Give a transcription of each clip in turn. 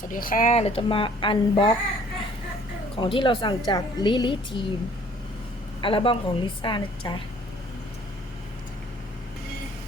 สวัสดีค่ะ เราจะมาอันบ็อกของที่เราสั่งจากลิลิทีมอัลบั้มของลิซ่านะจ๊ะ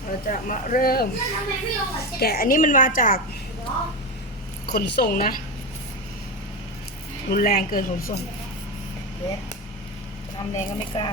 เราจะมาเริ่ม แกะอันนี้มันมาจากขนส่งนะ รุนแรงเกินขนส่งเดี๋ยทำแรงก็ไม่กล้า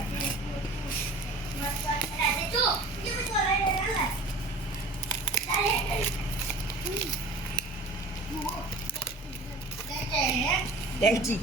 แดงจี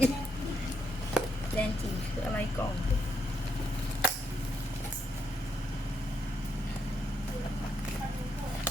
แดงจีคืออะไรก่อน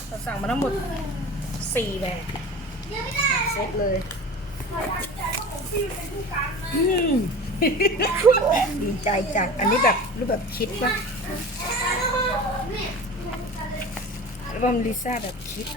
เราสั่งมาทั้งหมดสี่แบบเซตเลยอืมดีใจจังอันนี้แบบรูปแบบคิดป่ะอัลบั้มลิซ่าแบบคิด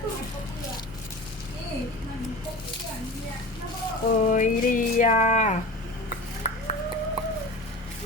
โอ้ยดีอะ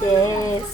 yes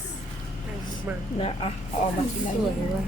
นะอะเอาออกมาทีละนิดว่า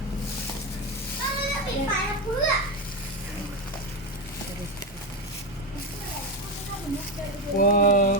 ว้าว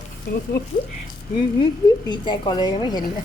ดีใจก่อนเลยยังไม่เห็นเลย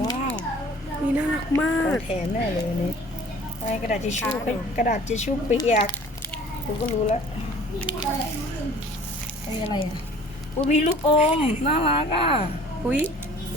ว้าว มีน่ารักมาเอากแถมแน่เลยอันนี้ใช่กระดาษทิชชู่เป็นกระดาษทิชชู่เปียกกูก็รู้แล้วอันนี้อะไรอะอุ้ยมีลูกอมน่ารักอะอุ้ย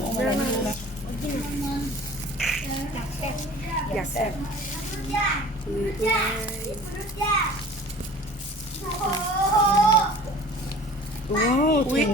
อมอะไรไม่รู้นะอยากแซ่บอุ้ยว้าวถึง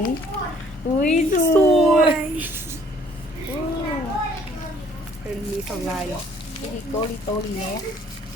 อุ้ยสสววยยเป็นมี สองลายเหรอลิโกลิโตลีเนาะ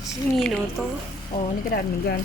ชิมีโนโตะอ๋อ นี่กระดาษเหมือนกัน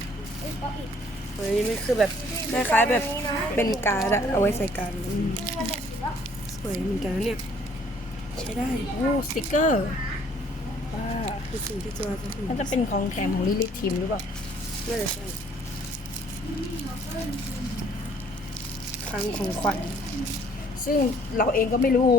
เฮ้ยมันคือแบบคล้ายๆแบบเป็นการ์ดอะเอาไว้ใส่การ์ดอืมสวยเหมือนกันนะเนี่ย ใช้ได้ โอ้สติกเกอร์ว้าคือสิ่งที่ตัวจะถึงน่าจะเป็นของแถมของลิลิทีมหรือเปล่าน่าจะใช่ครั้งของขวัญ ซึ่งเราเองก็ไม่รู้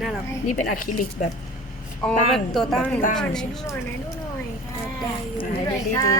น่ารักนี่เป็นอะคริลิกแบบอ๋อตั้งแบบตัวตั้งแบบตั้งใช่ได้อยู่ไหนได้ได้ดู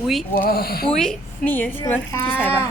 อุ้ยว้าวอุ้ยนี่ไงใช่ไหมที่ใส่ปะ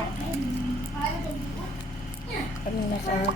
แป๊บนึงนะครับ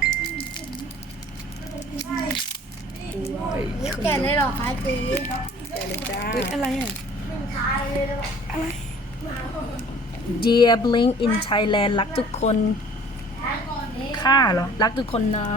แก่เลยเหรอคะจีแกะเลยจ้าอุ้ยอะไรอะอะไร Dear Blink in Thailand รักทุกคน ค่าเหรอ รักทุกคนนะ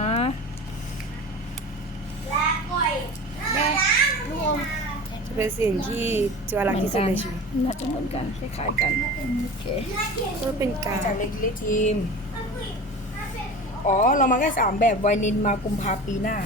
แม่ลูกอมจะเป็นสิ่งที่จัวรักที่สุดในชีวิตน่าจะเหมือนกันคล้ายๆกันโอเคก็เป็นการจากเล็กลิทีม อ๋อ เรามาแค่สามแบบไวนินมากุมภาปีหน้า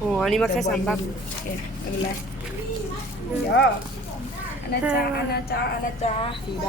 อ๋ออันนี้มาแค่สามบับโอเคไม่เป็นไรเดี๋ยวอันนาจาอันนาจาอันนาจาสีด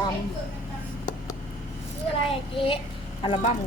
คืออะไรอะเจ๊ำอัลบั้ม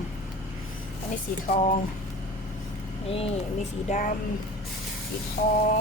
อันนี้สีทอง นี่มีสีดำสีทอง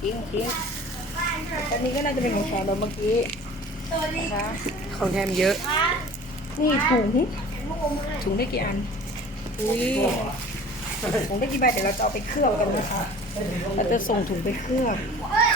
ทิ้งทิ้งอันนี้ก็น่าจะเป็นของแถมเราเมื่อกี้นะคะของแถมเยอะ นี่ถุงถุงได้กี่อันอุ้ยถุงได้กี่ใบเดี๋ยวเราจะเอาไปเคลือบกันนะคะเราจะส่งถุงไปเคลือบ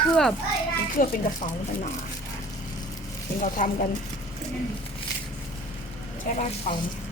เคลือบเคลือบเป็นกระเป๋าขนาดเห็นเราทำกันใช่ป่ะเขาเฮ้ยไม่ใช่นี่ถุงใส่แฟ้มเหรอโ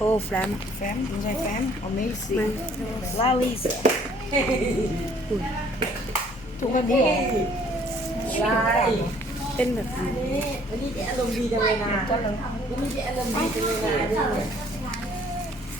อ้แฟลมแฟ้มถุงใส่แฟ้ม amazing ลาลิสถุงแบบนี้เหรอใช่เป็นแบบนี้ก็เลยอารมณ์ดีจังเลยนะ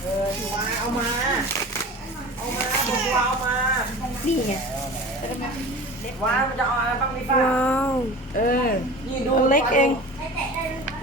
เออถือว่า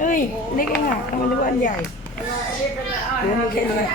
เอามาเอามาบอกว่าเอามานี่ไงว่ามันจะเอาอะไรบ้างพี่ฟ้าว้าวเออนี่ดูอันเล็กเองเฮ้ยเล็กเองอะทำไมนึกว่าอันใหญ่อันนี้เป็นอะไรหรือว่ามันแค่นี้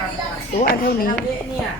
หรือว่าอันเท่านี้ทำดิเนี่ย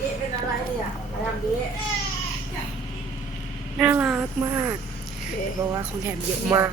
ดิเป็นอะไรเนี่ยมาทำดิน่ารักมากบอกว่าของแถมเยอะมาก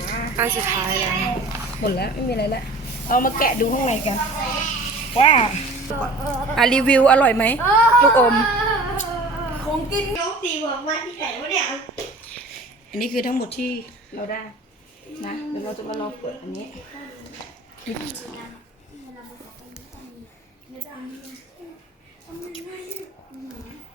นะอันสุดท้ายแล้วหมดแล้วไม่มีอะไรแล้วเรามาแกะดูข้างในกันว่าอะรีวิวอร่อยไหมลูกอมของกินยกสีบอกมาที่ไหนวะเนี่ย อันนี้คือทั้งหมดที่เราได้นะเดี๋ยวเราจะมาลองเปิดอันนี้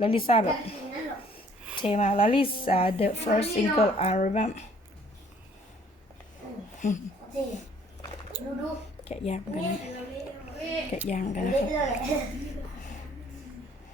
ลาลิซาแบบเทมาลาลิซา the first single album แกะยางกันนะแกะยางกันนะครับ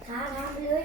ขาทำไปเลย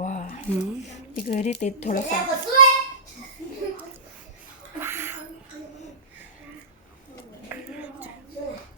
ว้าวอืมนี่คือที่ติดโทรศัพท์กดด้วย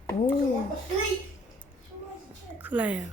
โอ้ด้วยคืออะไรอะ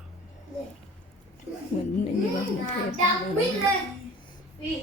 เหมือนไอ้นี่ว่าเหมือนเทปดำมิดเลยพี่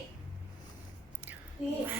พี่มา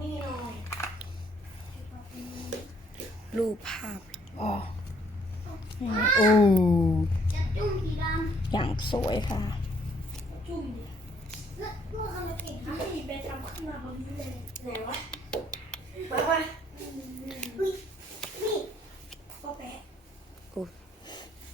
นี่หน่อย รูปภาพอ๋อโอ้จะจุ่มสีดอย่างสวยค่ะำจุ่มดิแล้วพวกทำอะไรเก่งคะพี่ไปทำขึ้นมาบนนี้เลยไหนวะมาไปนี่นี่ก็แปะ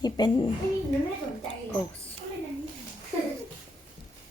นี่เป็นไม่มันไม่สนใจโอ้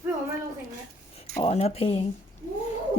พี่ผมมาลงแข่งแล้วอ๋อเนื้อเพลง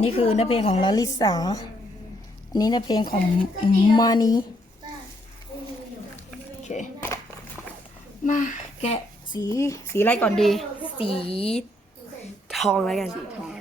นี่คือเนื้อเพลงของลาลิสา อันนี้เนื้อเพลงของมานีโอเค มาแกะสีสีอะไรก่อนดี สีทองแล้วกัน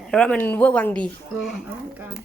แล้วว่ามันเวอร์วังดีเอออลังการ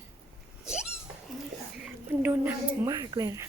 มันดูหนักมากเลยนะ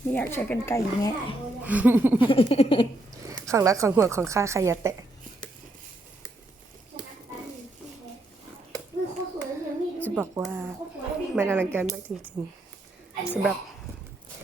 ไม่อยากใช้กันไกลอย่างเงี้ยของรักของห่วงของข้าใครอย่าแตะมีโคตรสวยเลยมีจะบอกว่า มันอลังการมากจริงๆสำหรับ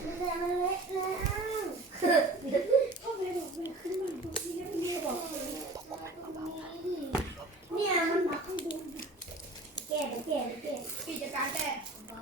มันจะมันเละแล้วเนี่ยมันมาข้างบนแก่แก่แก่ปีจัดการแก่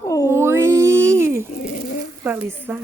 โอ้ยยลาลิซ่า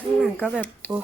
ข้างหลังก็แบบ โอ้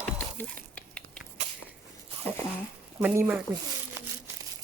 นะคะมันนี่มากเลย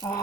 อ๋อ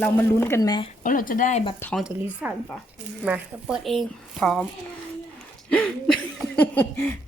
เรามาลุ้นกันไหมว่าเราจะได้บัตรทองจากลิซ่าหรือเปล่ามาจะเปิดเอง พร้อม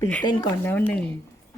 ตื่นเต้นก่อนแล้วหนึ่ง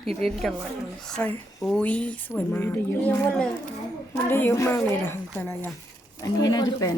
พี่เล่นกันไว้ค่อยอุ้ยสวยมากได้เยอะมากมันได้เยอะมากเลยนะคะแต่ละอย่างอันนี้น่าจะเป็น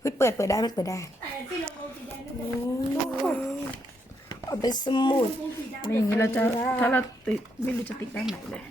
เฮ้ยเปิดเปิดได้มันเปิดได้โอ้ว้าวเอาเป็นสมุดไม่อย่างนี้เราจะถ้าเราติดไม่รู้จะติดด้านไหนเลย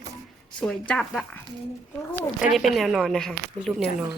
สวยจัดอะอันนี้เป็นแนวนอนนะคะ เป็นรูปแนวนอน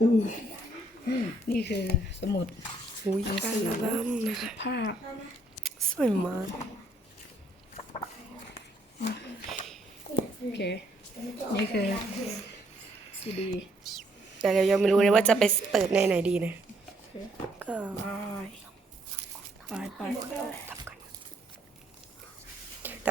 อู้นี่คือสมุดอุ้ยอัลบั้มนะคะภาพ สวยมากโอเค นี่คือซีดี แต่เรายังไม่รู้เลยว่าจะไปเปิดในไหนดีนะ ก็ไปไปไป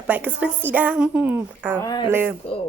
ต่อไปก็จะเป็นสีดำเอาเริ่มโอ้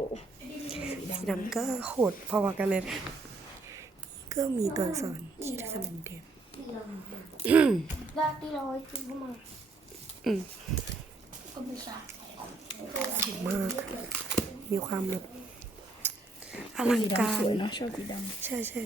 สีดำก็โหดพอๆกันเลยนะก็มีตัวอักษรที่จะเหมือนเดิมดาที่เราไว้กินเข้ามาอืมก็มีสาสวยมาก มีความแบบอลังสีการดำสวยเนอะชอบสีดใช่ใช่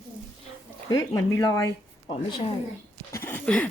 ำเฮ้ยเหมือนมีรอยอ๋อไม่ใช่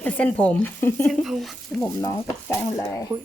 เป็นเส้นผมเส้นผม เส้นผมน้องตกใจหมดเลย อุ๊ย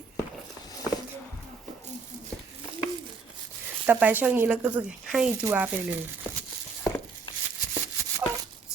ต่อไปช่วงนี้เราก็จะให้จูอาไปเลย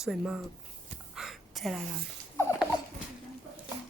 สวยมากใช่แล้วล่ะ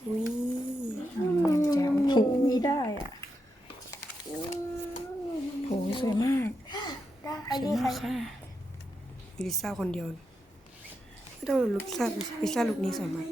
อุ้ยแจ๋วโหมีได้อะโหสวยมากอันสวยนี้ใครมากค่ะมีลิซ่าคนเดียวนะไม่ต้องลุกซ่าลิซ่าลุกนี้สวยมาก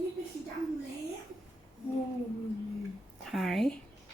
หาย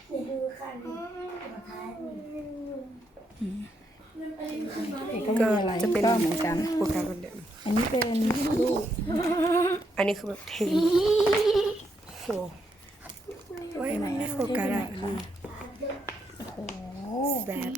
เดี๋ยวดูค่ะสุดท้าย ก็มีก็อะไรจะเป็นก็เหมือนกันโปรแกรมคนเดิมอันนี้เป็นรูปอันนี้คือแบบเท่โหเว้ยมันไม่โฟกัสอะนี่โอ้โหแซด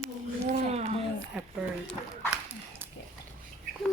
แอปเปิล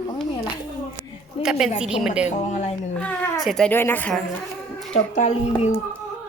ก็ไม่มีอะไรก็เป็น CD เหมือนเดิมทองอะไรเลยเสียใจด้วยนะคะ จบการรีวิว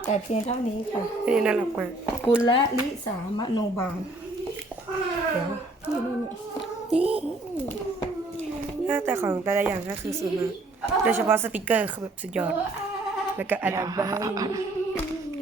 แต่เพียงเท่านี้ค่ะไม่ได้น่ารักมากคุณและลิสามโนบาลเดี๋ยว นี่หน้าแต่ของแต่ละอย่างก็คือสุดมากโดยเฉพาะสติกเกอร์คือแบบสุดยอด แล้วก็อัลบั้ม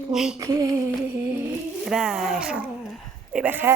โอเคได้ค่ะบ๊ายบายค่ะ